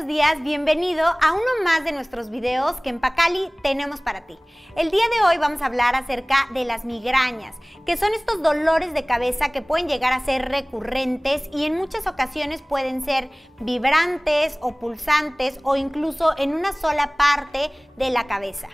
buenos días, bienvenido a uno más de nuestros videos que en Pacali tenemos para ti. El día de hoy vamos a hablar acerca de las migrañas, que son estos dolores de cabeza que pueden llegar a ser recurrentes y en muchas ocasiones pueden ser vibrantes o pulsantes o incluso en una sola parte de la cabeza.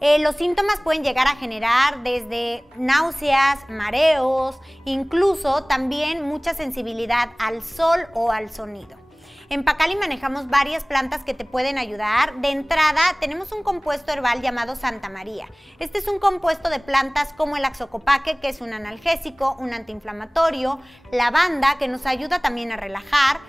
Eh, los síntomas pueden llegar a generar desde náuseas, mareos, incluso también mucha sensibilidad al sol o al sonido. En Pacali manejamos varias plantas que te pueden ayudar. De entrada, tenemos un compuesto herbal llamado Santa María. Este es un compuesto de plantas como el axocopaque, que es un analgésico, un antiinflamatorio, lavanda, que nos ayuda también a relajar,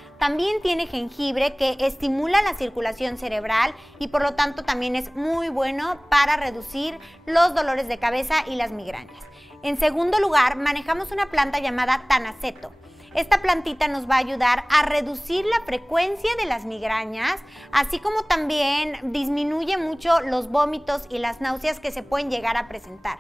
también tiene jengibre que estimula la circulación cerebral y por lo tanto también es muy bueno para reducir los dolores de cabeza y las migrañas. En segundo lugar, manejamos una planta llamada tanaceto. Esta plantita nos va a ayudar a reducir la frecuencia de las migrañas, así como también disminuye mucho los vómitos y las náuseas que se pueden llegar a presentar.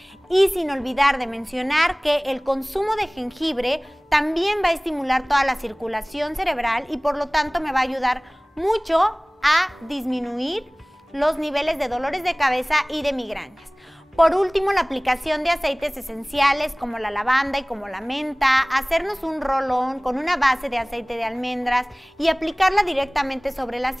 Y sin olvidar de mencionar que el consumo de jengibre también va a estimular toda la circulación cerebral y por lo tanto me va a ayudar mucho a disminuir los niveles de dolores de cabeza y de migrañas. Por último, la aplicación de aceites esenciales como la lavanda y como la menta, hacernos un rolón con una base de aceite de almendras y aplicarla directamente sobre las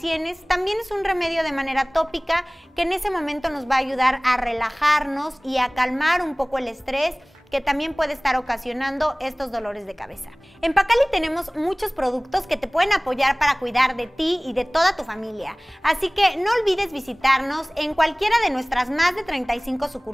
sienes también es un remedio de manera tópica que en ese momento nos va a ayudar a relajarnos y a calmar un poco el estrés que también puede estar ocasionando estos dolores de cabeza. En Pacali tenemos muchos productos que te pueden apoyar para cuidar de ti y de toda tu familia. Así que no olvides visitarnos en cualquiera de nuestras más de 35 sucursales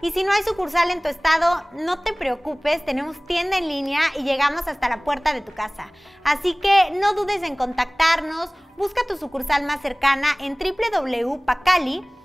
y si no hay sucursal en tu estado, no te preocupes, tenemos tienda en línea y llegamos hasta la puerta de tu casa. Así que no dudes en contactarnos, busca tu sucursal más cercana en www.pacali.com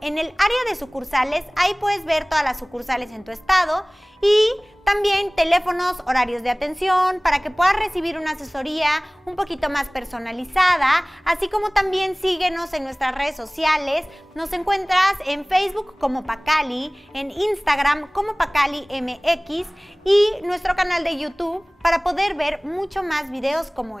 en el área de sucursales, ahí puedes ver todas las sucursales en tu estado y también teléfonos, horarios de atención para que puedas recibir una asesoría un poquito más personalizada, así como también síguenos en nuestras redes sociales. Nos encuentras en Facebook como Pacali, en Instagram como Pacali MX y nuestro canal de YouTube para poder ver mucho más videos como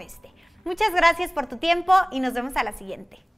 este. Muchas gracias por tu tiempo y nos vemos a la siguiente.